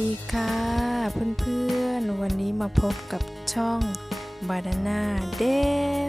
ดีค่ะ เพื่อนๆ วันนี้มาพบกับช่อง b a n a n a d e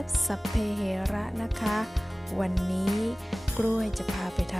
v สัพเพเหระนะคะ วันนี้กล้วยจะพาไปท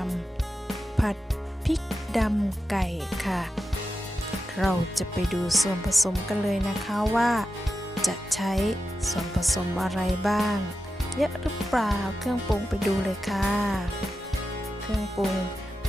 ำผัดพริกดำไก่ค่ะ เราจะไปดูส่วนผสมกันเลยนะคะว่า จะใช้ส่วนผสมอะไรบ้าง เยอะหรือเปล่าเครื่องปรุงไปดูเลยค่ะ เครื่องปรุง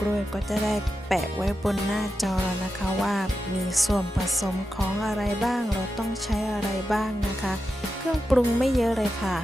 กล้วยก็จะได้แปะไว้บนหน้าจอแล้วนะคะว่ามีส่วนผสมของอะไรบ้าง เราต้องใช้อะไรบ้างนะคะ เครื่องปรุงไม่เยอะเลยค่ะ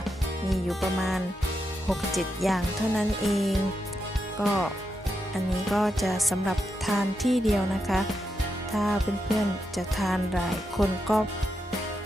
มีอยู่ประมาณ 6-7 อย่างเท่านั้นเอง ก็อันนี้ก็จะสำหรับทานที่เดียวนะคะ ถ้าเพื่อนๆจะทานหลายคนก็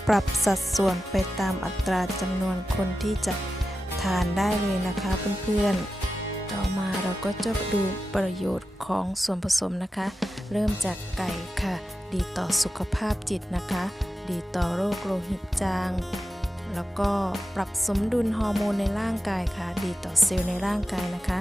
ปรับสัดส่วนไปตามอัตราจำนวนคนที่จะทานได้เลยนะคะเพื่อนๆ ต่อมาเราก็จะดูประโยชน์ของส่วนผสมนะคะ เริ่มจากไก่ค่ะ ดีต่อสุขภาพจิตนะคะ ดีต่อโรคโลหิตจาง แล้วก็ปรับสมดุลฮอร์โมนในร่างกายค่ะ ดีต่อเซลล์ในร่างกายนะคะ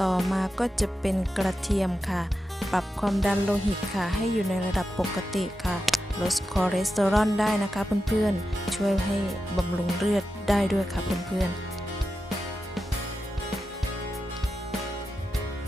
ต่อมาก็จะเป็นกระเทียมค่ะ ปรับความดันโลหิตค่ะ ให้อยู่ในระดับปกติค่ะลดคอเลสเตอรอลได้นะคะเพื่อนๆ ช่วยให้บำรุงเลือดได้ด้วยค่ะเพื่อนๆ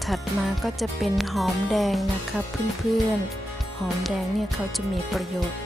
ถัดมาก็จะเป็นหอมแดงนะคะเพื่อนๆ หอมแดงเนี่ยเขาจะมีประโยชน์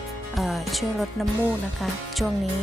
ช่วยลดน้ำมูกนะคะ ช่วงนี้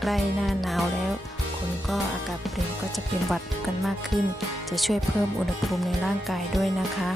ใกล้หน้าหนาวแล้ว คนก็อากาศเปลี่ยนก็จะเป็นหวัดกันมากขึ้น จะช่วยเพิ่มอุณหภูมิในร่างกายด้วยนะคะ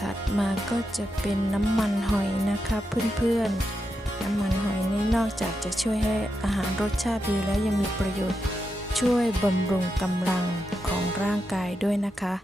ถัดมาก็จะเป็นน้ำมันหอยนะคะเพื่อนๆ น้ำมันหอยนี่นอกจากจะช่วยให้อาหารรสชาติดีแล้วยังมีประโยชน์ ช่วยบำรุงกำลังของร่างกายด้วยนะคะ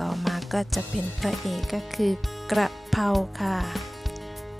ต่อมาก็จะเป็นพระเอกก็คือกระเพราค่ะ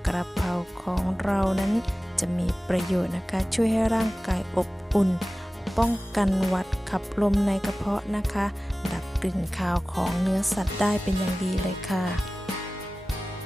กระเพราของเรานั้นจะมีประโยชน์นะคะ ช่วยให้ร่างกายอบอุ่น ป้องกันหวัดขับลมในกระเพาะนะคะ ดับกลิ่นคาวของเนื้อสัตว์ได้เป็นอย่างดีเลยค่ะ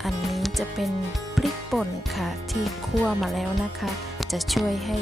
อันนี้จะเป็นพริกป่นค่ะที่คั่วมาแล้วนะคะ จะช่วยให้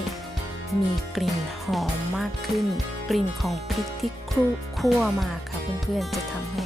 มีกลิ่นหอมมากขึ้น กลิ่นของพริกที่คลุคั่วมาค่ะเพื่อนๆจะทำให้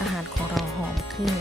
อาหารของเราหอมขึ้น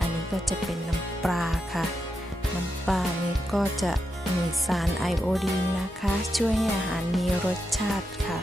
อันนี้ก็จะเป็นน้ำปลาค่ะ น้ำปลานี้ก็จะมีสารไอโอดีนนะคะ ช่วยให้อาหารมีรสชาติค่ะ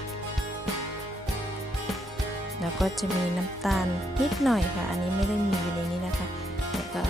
แล้วก็จะมีน้ำตาลนิดหน่อยค่ะ อันนี้ไม่ได้มีอยู่ในนี้นะคะแต่ก็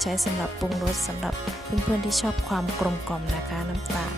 ใช้สำหรับปรุงรสสำหรับเพื่อนๆที่ชอบความกลมกล่อมนะคะน้ำตาล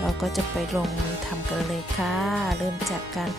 เราก็จะไปลงมือทำกันเลยค่ะ เริ่มจากการ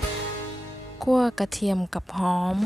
คั่วกระเทียมกับหอม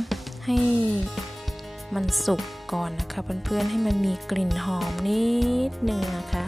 ให้มันสุกก่อนนะคะเพื่อนๆให้มันมีกลิ่นหอมนิดนึงนะคะ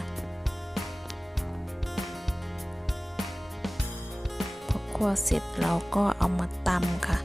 พอคั่วเสร็จเราก็เอามาตำค่ะ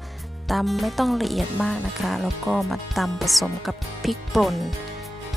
ตำไม่ต้องละเอียดมากนะคะ แล้วก็มาตำผสมกับพริกป่น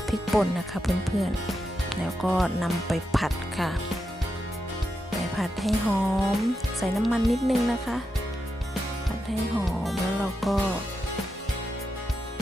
พริกป่นนะคะเพื่อนๆแล้วก็นำไปผัดค่ะ ผัดให้หอม ใส่น้ำมันนิดนึงนะคะ ผัดให้หอมแล้วเราก็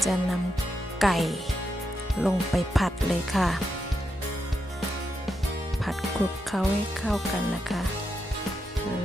จะนำไก่ลงไปผัดเลยค่ะ ผัดคลุกเคล้าให้เข้ากันนะคะ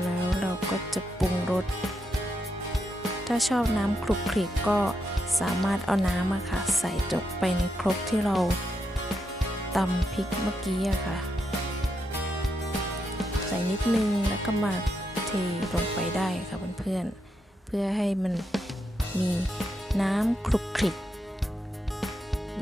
แล้วเราก็จะปรุงรสถ้าชอบน้ำคลุกคลิกก็สามารถเอาน้ำอะค่ะ ใส่จบไปในครกที่เราตำพริกเมื่อกี้อะค่ะ ใส่นิดนึงแล้วก็มาเทลงไปได้ค่ะเพื่อนๆ เพื่อให้มันมีน้ำคลุกคลิก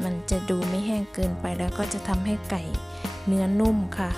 มันจะดูไม่แห้งเกินไปแล้วก็จะทำให้ไก่เนื้อนุ่มค่ะ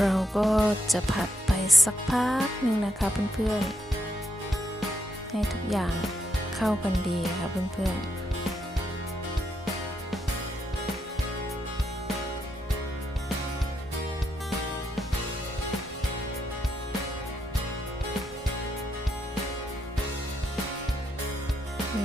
เราก็จะผัดไปสักพักหนึ่งนะคะเพื่อนๆ ให้ทุกอย่างเข้ากันดีค่ะเพื่อนๆ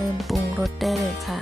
ริ่มปรุงรสได้เลยค่ะ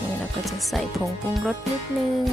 นี่เราก็จะใส่ผงปรุงรสนิดนึง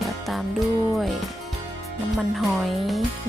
แล้วตามด้วย น้ำมันหอย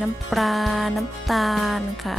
น้ำปลา น้ำตาลค่ะ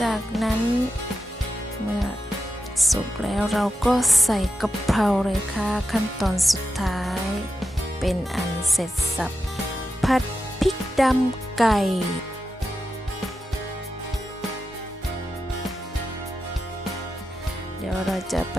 จากนั้นเมื่อสุกแล้วเราก็ใส่กะเพราเลยค่ะขั้นตอนสุดท้าย เป็นอันเสร็จสับผัดพริกดำไก่เดี๋ยวเราจะไป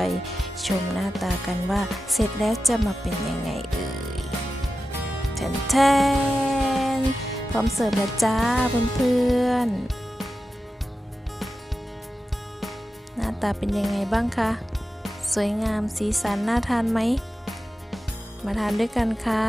ชมหน้าตากันว่าเสร็จแล้วจะมาเป็นยังไงเอ่ยแทนแทนพร้อมเสิร์ฟแล้วจ้าเพื่อนๆ ตาเป็นยังไงบ้างคะ สวยงามสีสันน่าทานไหม มาทานด้วยกันค่ะ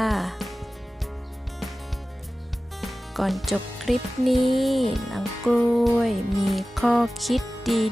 ก่อนจบคลิปนี้นางกล้วยมีข้อคิด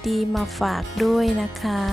ดีๆ มาฝากด้วยนะคะ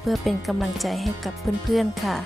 เพื่อเป็นกำลังใจให้กับเพื่อนๆค่ะ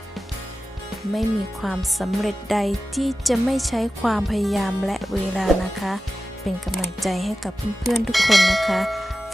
ไม่มีความสำเร็จใดที่จะไม่ใช้ความพยายามและเวลานะคะ เป็นกำลังใจให้กับเพื่อนๆทุกคนนะคะ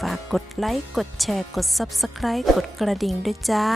ฝากกดไลค์ กดแชร์ กด Subscribe กดกระดิ่งด้วยจ้า